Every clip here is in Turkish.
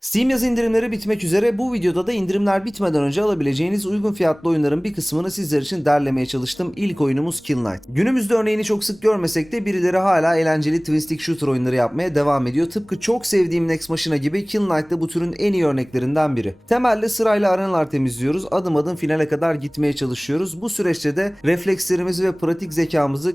Steam yaz indirimleri bitmek üzere. Bu videoda da indirimler bitmeden önce alabileceğiniz uygun fiyatlı oyunların bir kısmını sizler için derlemeye çalıştım. İlk oyunumuz Kill Knight. Günümüzde örneğini çok sık görmesek de birileri hala eğlenceli twin stick shooter oyunları yapmaya devam ediyor. Tıpkı çok sevdiğim Next Machina gibi Kill Knight de bu türün en iyi örneklerinden biri. Temelde sırayla arenalar temizliyoruz. Adım adım finale kadar gitmeye çalışıyoruz. Bu süreçte de reflekslerimizi ve pratik zekamızı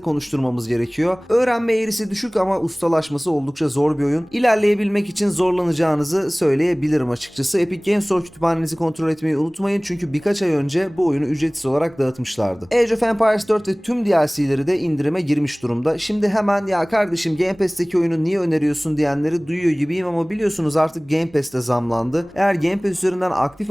konuşturmamız gerekiyor. Öğrenme eğrisi düşük ama ustalaşması oldukça zor bir oyun. İlerleyebilmek için zorlanacağınızı söyleyebilirim açıkçası. Epic Games Store kütüphanenizi kontrol etmeyi unutmayın çünkü birkaç ay önce bu oyunu ücretsiz olarak dağıtmışlardı. Age of Empires 4 ve tüm DLC'leri de indirime girmiş durumda. Şimdi hemen ya kardeşim Game Pass'teki oyunu niye öneriyorsun diyenleri duyuyor gibiyim ama biliyorsunuz artık Game Pass'te zamlandı. Eğer Game Pass üzerinden aktif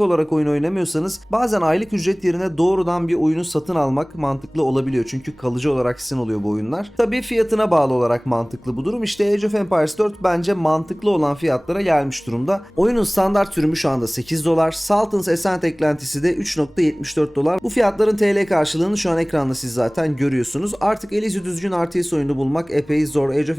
olarak oyun oynamıyorsanız bazen aylık ücret yerine doğrudan bir oyunu satın almak mantıklı olabiliyor. Çünkü kalıcı olarak sizin oluyor bu oyunlar. Tabii fiyatına bağlı olarak mantıklı bu durum. İşte Age of Empires 4 bence mantıklı olan fiyatlara gelmiş durumda. Oyunun standart sürümü şu anda 8 dolar. Saltons Ascent eklentisi de 3.74 dolar. Bu fiyatların TL karşılığını şu an ekranda siz zaten görüyorsunuz. Artık el yüzü düzgün RTS oyunu bulmak epey zor. Age of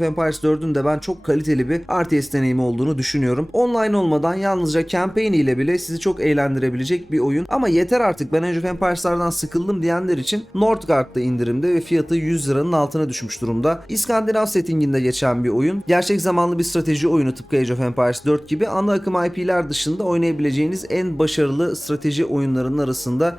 Empires 4'ün de ben çok kaliteli bir RTS deneyimi olduğunu düşünüyorum. Online olmadan yalnızca campaign ile bile sizi çok eğlendirebilecek bir oyun. Ama yeter artık ben Age of Empires'lardan sıkıldım diyenler için Northgard'da indirimde ve fiyatı 100 liranın altına düşmüş durumda. İskandinav settinginde geçen bir oyun. Gerçek zamanlı bir strateji oyunu tıpkı Age of Empires 4 gibi ana akım IP'ler dışında oynayabileceğiniz en başarılı strateji oyunlarının arasında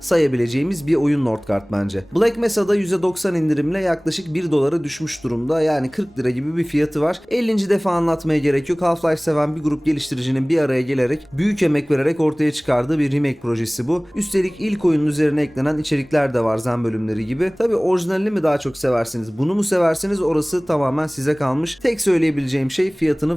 sayabileceğimiz bir oyun Northgard bence. Black Mesa'da %90 indirimle yaklaşık 1 dolara düşmüş durumda. Yani 40 lira gibi bir fiyatı var. 50. defa anlatmaya gerek yok. Half-Life seven bir grup geliştiricinin bir araya gelerek büyük emek vererek ortaya çıkardığı bir remake projesi bu. Üstelik ilk oyunun üzerine eklenen içerikler de var zen bölümleri gibi. Tabi orijinalini mi daha çok seversiniz? Bunu mu seversiniz? Orası tamamen size kalmış. Tek söyleyebileceğim şey fiyatının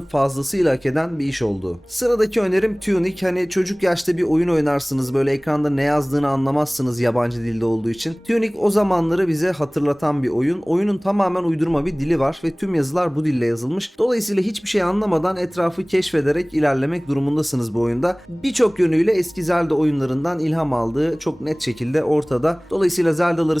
fazlasıyla hak eden bir iş olduğu. Sıradaki önerim Tunic. Hani çocuk yaşta bir oyun oynarsınız böyle ekranda ne yazdığını anlamazsınız yabancı dilde olduğu için. Tunic o zamanları bize hatırlatan bir oyun. Oyunun tamamen uydurma bir dili var ve tüm yazılar bu dille yazılmış. Dolayısıyla hiçbir şey anlamadan etrafı keşfederek ilerlemek durumundasınız bu oyunda. Birçok yönüyle eski Zelda oyunlarından ilham aldığı çok net şekilde ortada. Dolayısıyla Zelda'ları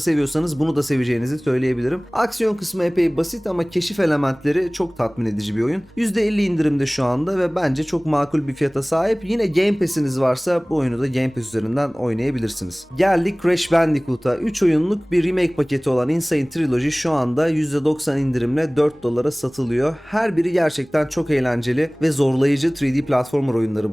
seviyorsanız bunu da seveceğinizi söyleyebilirim. Aksiyon kısmı epey basit ama keşif elementleri çok tatmin edici bir oyun. %50 indirimde şu anda ve bence çok makul bir fiyata sahip. Yine Game Pass'iniz varsa bu oyunu da Game Pass üzerinden oynayabilirsiniz. Geldik Crash Bandicoot'a. 3 oyunluk bir remake paketi olan Insane Trilogy şu anda %90 indirimle 4 dolara satılıyor. Her biri gerçekten çok eğlenceli ve zorlayıcı 3D platformer oyunları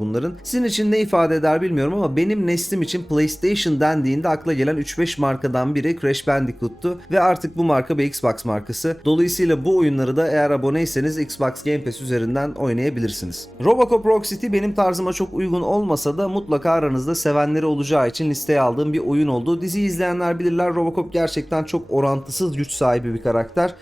bunların. Sizin için ne ifade eder bilmiyorum ama benim neslim için PlayStation dendiğinde akla gelen 3-5 markadan biri Crash Bandicoot'tu ve artık bu marka bir Xbox markası. Dolayısıyla bu oyunları da eğer aboneyseniz Xbox Game Pass üzerinden oynayabilirsiniz. Robocop Rock City benim tarzıma çok uygun olmasa da mutlaka aranızda sevenleri olacağı için listeye aldığım bir oyun oldu. Dizi izleyenler bilirler Robocop gerçekten çok orantısız güç sahibi bir karakter.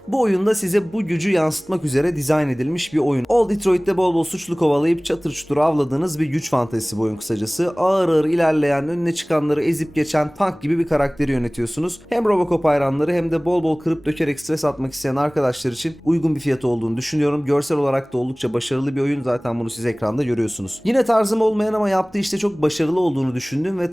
Bu oyunda size bu gücü yansıtmak üzere dizayn edilmiş bir oyun. Old Detroit'te bol bol suçlu kovalayıp çatır çutur avladığınız bir güç fantezisi bu oyun kısacası. Ağır ağır ilerleyen, önüne çıkanları ezip geçen tank gibi bir karakteri yönetiyorsunuz. Hem Robocop hayranları hem de bol bol kırıp dökerek stres atmak isteyen arkadaşlar için uygun bir fiyatı olduğunu düşünüyorum. Görsel olarak da oldukça başarılı bir oyun. Zaten bunu siz ekranda görüyorsunuz. Yine tarzım olmayan ama yaptığı işte çok başarılı olduğunu düşündüğüm ve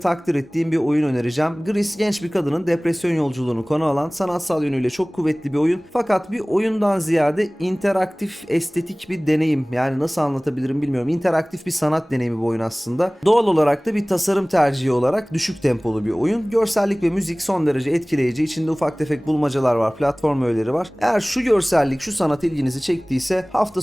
takdir ettiğim bir oyun önereceğim. Gris genç bir kadının depresyon yolculuğunu konu alan sanatsal yönüyle çok kuvvetli bir oyun. Fakat bir oyundan ziyade interaktif, estetik bir deneyim. Yani nasıl anlatabilirim bilmiyorum. İnteraktif bir sanat deneyimi bu oyun aslında. Doğal olarak da bir tasarım tercihi olarak düşük tempolu bir oyun. Görsellik ve müzik son derece etkileyici. İçinde ufak tefek bulmacalar var, platform öğeleri var. Eğer şu görsellik, şu sanat ilginizi çektiyse hafta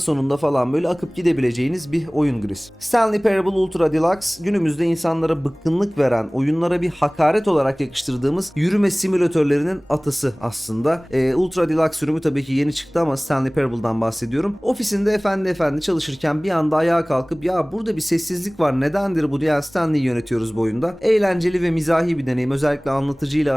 sonunda falan böyle akıp gidebileceğiniz bir oyun Gris. Stanley Parable Ultra Deluxe günümüzde insanlara bıkkınlık veren, oyunlara bir hakaret olarak yakıştırdığımız yürüme simülatörlerinin atası aslında. Ee, Ultra Deluxe sürümü tabii ki yeni çıktı ama Stanley Parable'dan bahsediyorum. Ofisinde efendi efendi çalışırken bir anda ayağa kalkıp ya burada bir sessizlik var nedendir bu diyen Stanley'i yönetiyoruz bu oyunda. Eğlenceli ve mizahi bir deneyim. Özellikle anlatıcıyla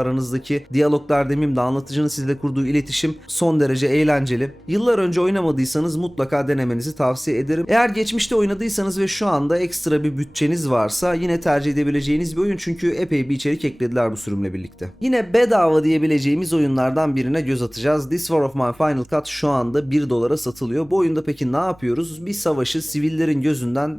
aranızdaki diyaloglar demeyeyim de anlatıcının sizle kurduğu iletişim son derece eğlenceli. Yıllar önce oynamadıysanız mutlaka denemenizi tavsiye ederim. Eğer geçmişte oynadıysanız ve şu anda ekstra bir bütçeniz varsa yine tercih edebileceğiniz bir oyun çünkü epey bir içerik eklediler bu sürümle birlikte. Yine bedava diyebileceğimiz oyunlardan birine göz atacağız. This War of My Final Cut şu anda 1 dolara satılıyor. Bu oyunda peki ne yapıyoruz? Bir savaşı sivillerin gözünden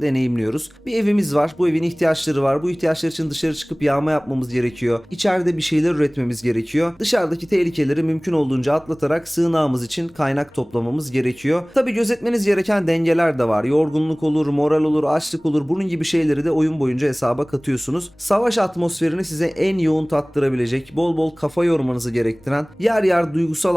deneyimliyoruz. Bir evimiz var. Bu evin ihtiyaçları var. Bu ihtiyaçlar için dışarı çıkıp yağma yapmamız gerekiyor. İçeride bir şeyler üretmemiz gerekiyor. Dışarıdaki tehlikeleri mümkün olduğunca atlatarak sığınağımız için kaynak toplamamız gerekiyor. Tabi gözetmeniz gereken dengeler de var. Yorgunluk olur, moral olur, açlık olur bunun gibi şeyleri de oyun boyunca hesaba katıyorsunuz. Savaş atmosferini size en yoğun tattırabilecek, bol bol kafa yormanızı gerektiren, yer yer duygusal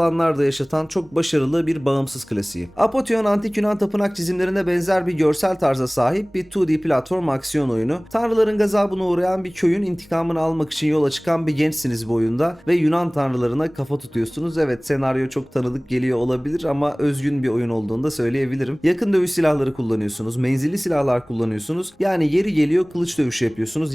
anlar da yaşatan çok başarılı bir bağımsız klasiği. Apotheon Antik Yunan tapınak çizimlerine benzer bir görsel tarza sahip bir 2D platform aksiyon oyunu. Tanrıların gazabına uğrayan bir köyün intikamını almak için yola çıkan bir gençsiniz bu oyunda ve Yunan tanrılarına kafa tutuyorsunuz. Evet senaryo çok tanıdık geliyor olabilir ama özgün bir oyun olduğunu da söyleyebilirim. Yakın dövüş silahları kullanıyorsunuz, menzilli silahlar kullanıyorsunuz. Yani yeri geliyor kılıç dövüşü yapıyorsunuz,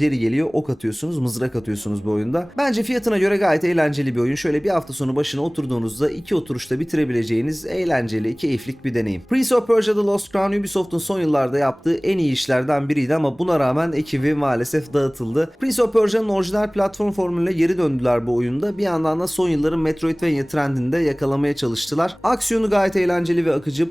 yeri geliyor ok atıyorsunuz, mızrak atıyorsunuz bu oyunda. Bence fiyatına göre gayet eğlenceli bir oyun. Şöyle bir hafta sonu başına oturduğunuzda iki oturuşta bitirebileceğiniz eğlenceli, keyiflik bir deneyim. Prince of Persia The Lost Crown Ubisoft'un son yıllarda yaptığı en iyi işlerden biriydi ama buna rağmen ekibi maalesef dağıtıldı. Prince of Persia'nın orijinal platform formülüne geri döndüler bu oyunda. Bir yandan da son yılların Metroidvania trendinde yakalamaya çalıştılar. Aksiyonu gayet eğlenceli ve akıcı.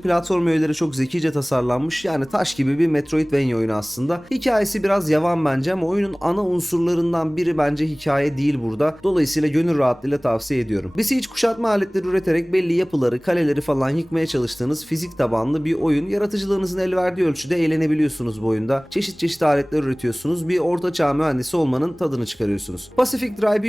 Platform öğeleri çok zekice tasarlanmış. Yani taş gibi bir Metroidvania oyunu aslında. Hikayesi biraz yavan bence ama oyunun ana unsurlarından biri bence hikaye değil burada. Dolayısıyla gönül rahatlığıyla tavsiye ediyorum. Besiege kuşatma aletleri üreterek belli yapıları, kaleleri falan yıkmaya çalıştığınız fizik tabanlı bir oyun. Yaratıcılığınızın el verdiği ölçüde eğlenebiliyorsunuz bu oyunda. Çeşit çeşit aletler üretiyorsunuz. Bir orta çağ mühendisi olmanın tadını çıkarıyorsunuz. Pacific Drive bir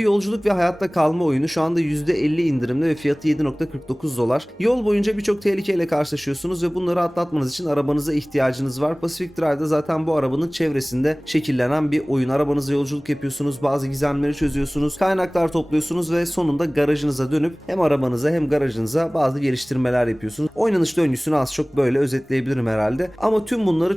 yolculuk ve hayatta kalma oyunu. Şu anda %50 indirimli ve fiyatı 7.49 dolar. Yol boyunca birçok tehlikeyle karşılaşıyorsunuz ve bunları atlatmanız için arabanıza ihtiyacınız var. Pacific Drive'da zaten bu arabanın çevresinde şekillenen bir oyun. Arabanızla yolculuk yapıyorsunuz, bazı gizemleri çözüyorsunuz, kaynaklar topluyorsunuz ve sonunda garajınıza dönüp hem arabanıza hem garajınıza bazı geliştirmeler yapıyorsunuz. Oynanış döngüsünü az çok böyle özetleyebilirim herhalde. Ama tüm bunları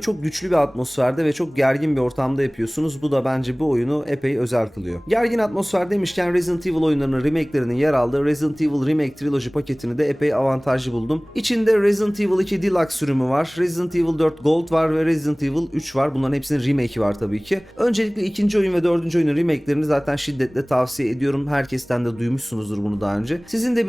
çok güçlü bir atmosferde ve çok gergin bir ortamda yapıyorsunuz. Bu da bence bu oyunu epey özel kılıyor. Gergin atmosfer demişken Resident Evil oyunlarının remake'lerinin yer aldığı Resident Evil Remake Trilogy paketini de epey avantajlı buldum. İçinde Resident Evil 2 Deluxe sürümü var, Resident Evil 4 Gold var ve Resident Evil 3 var. Bunların hepsinin remake'i var tabii ki. Öncelikle ikinci oyun ve dördüncü oyunun remake'lerini zaten şiddetle tavsiye ediyorum. Herkesten de duymuşsunuzdur bunu daha önce. Sizin de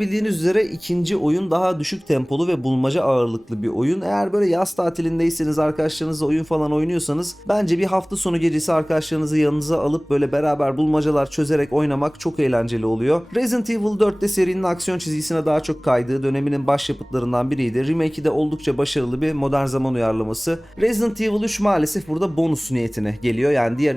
bildiğiniz üzere ikinci oyun daha düşük tempolu ve bulmaca ağırlıklı bir oyun. Eğer böyle yaz tatilindeyseniz arkadaşlarınızla oyun falan oynuyorsanız bence bir hafta sonu gecesi arkadaşlarınızı yanınıza alıp böyle beraber bulmacalar çözerek oynamak çok eğlenceli oluyor. Resident Evil 4'te serinin aksiyon çizgisine daha çok kaydığı döneminin başyapıtlarından biriydi. Remake'i de oldukça başarılı bir modern zaman uyarlaması. Resident Evil 3 maalesef burada bonus niyetine geliyor. Yani diğer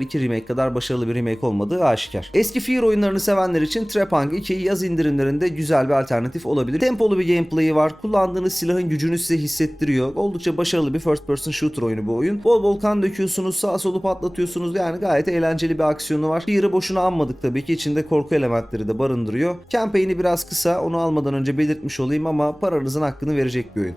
iki remake kadar başarılı bir remake olmadığı aşikar. Eski Fear oyunlarını sevenler için Trepang 2 yaz indirimlerinde güzel bir alternatif olabilir. Tempolu bir gameplay'i var. Kullandığınız silahın gücünü size hissettiriyor. Oldukça başarılı bir first person shooter oyunu bu oyun. Bol bol kan döküyorsunuz, sağa solu patlatıyorsunuz. Yani gayet eğlenceli bir aksiyonu var. Fear'ı boşuna anmadık tabii ki. içinde korku elementleri de barındırıyor. Campaign'i biraz kısa. Onu almadan önce belirtmiş olayım ama paranızın hakkını verecek bir oyun.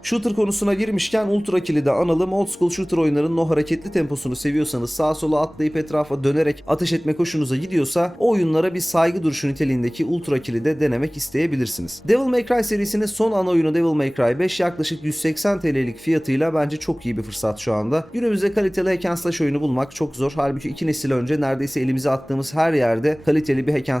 Shooter konusuna girmişken Ultra Kill'i de analım. Old school shooter oyunlarının o hareketli temposunu seviyorsanız sağa sola atlayıp etrafa dönerek ateş etmek hoşunuza gidiyorsa o oyunlara bir saygı duruşu niteliğindeki Ultra Kill'i de denemek isteyebilirsiniz. Devil May Cry serisinin son ana oyunu Devil May Cry 5 yaklaşık 180 TL'lik fiyatıyla bence çok iyi bir fırsat şu anda. Günümüzde kaliteli hack and slash oyunu bulmak çok zor. Halbuki iki nesil önce neredeyse elimize attığımız her yerde kaliteli bir hack and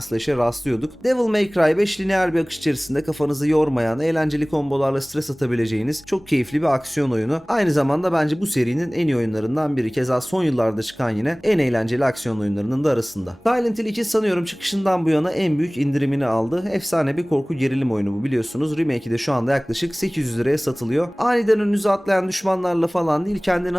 slash'e rastlıyorduk. Devil May Cry 5 lineer bir akış içerisinde kafanızı yormayan, eğlenceli kombolarla stres atabileceğiniz çok keyifli bir aksiyon oyunu. Aynı zamanda bence bu serinin en iyi oyunlarından biri. Keza son yıllarda çıkan yine en eğlenceli aksiyon oyunlarının da arasında. Silent Hill 2 sanıyorum çıkışından bu yana en büyük indirimini aldı. Efsane bir korku gerilim oyunu bu biliyorsunuz. Remake'i de şu anda yaklaşık 800 liraya satılıyor. Aniden önünüze atlayan düşmanlarla falan değil kendine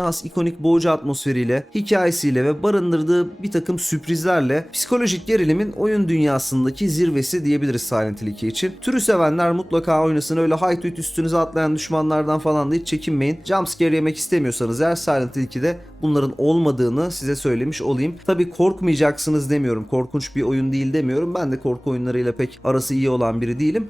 has ikonik boğucu atmosferiyle, hikayesiyle ve barındırdığı bir takım sürprizlerle psikolojik gerilimin oyun dünyasındaki zirvesi diyebiliriz Silent Hill 2 için. Türü sevenler mutlaka oynasın. Öyle tweet üstünüze atlayan düşmanlardan falan da hiç çekinmeyin. Jumpscare yemek istemiyorsanız eğer Silent Hill 2'de bunların olmadığını size söylemiş olayım. Tabi korkmayacaksınız demiyorum. Korkunç bir oyun değil demiyorum. Ben de korku oyunlarıyla pek arası iyi olan biri değilim.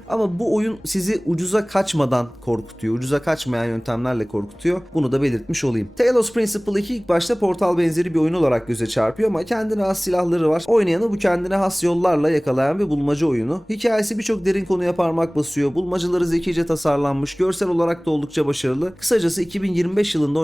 Ama bu oyun sizi ucuza kaçmadan korkutuyor. Ucuza kaçmayan yöntemlerle korkutuyor. Bunu da belirtmiş olayım. Talos Principle 2 ilk başta Portal benzeri bir oyun olarak göze çarpıyor ama kendine has silahları var. Oynayanı bu kendine has yollarla yakalayan bir bulmaca oyunu. Hikayesi birçok derin konuya parmak basıyor. Bulmacaları zekice tasarlanmış. Görsel olarak da oldukça başarılı. Kısacası 2025 yılında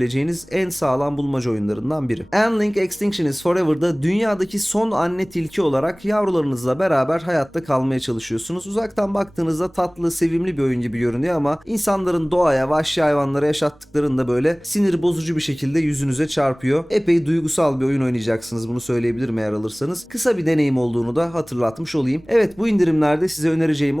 oynayabileceğiniz en sağlam bulmaca oyunlarından biri. Endling Extinction is Forever'da dünyadaki son anne tilki olarak yavrularınızla beraber hayatta kalmaya çalışıyorsunuz. Uzaktan baktığınızda tatlı, sevimli bir oyun gibi görünüyor ama insanların doğaya, vahşi hayvanlara yaşattıklarında böyle sinir bozucu bir şekilde yüzünüze çarpıyor. Epey duygusal bir oyun oynayacaksınız bunu söyleyebilirim eğer alırsanız. Kısa bir deneyim olduğunu da hatırlatmış olayım. Evet bu indirimlerde size önereceğim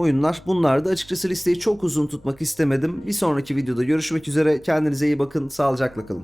oyunlar bunlardı. Açıkçası listeyi çok uzun tutmak istemedim. Bir sonraki videoda görüşmek üzere. Kendinize iyi bakın. Sağlıcakla kalın.